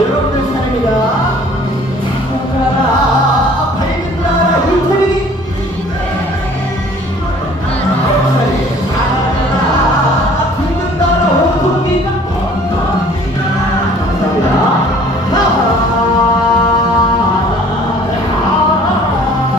여러분들 사랑입니다. 자,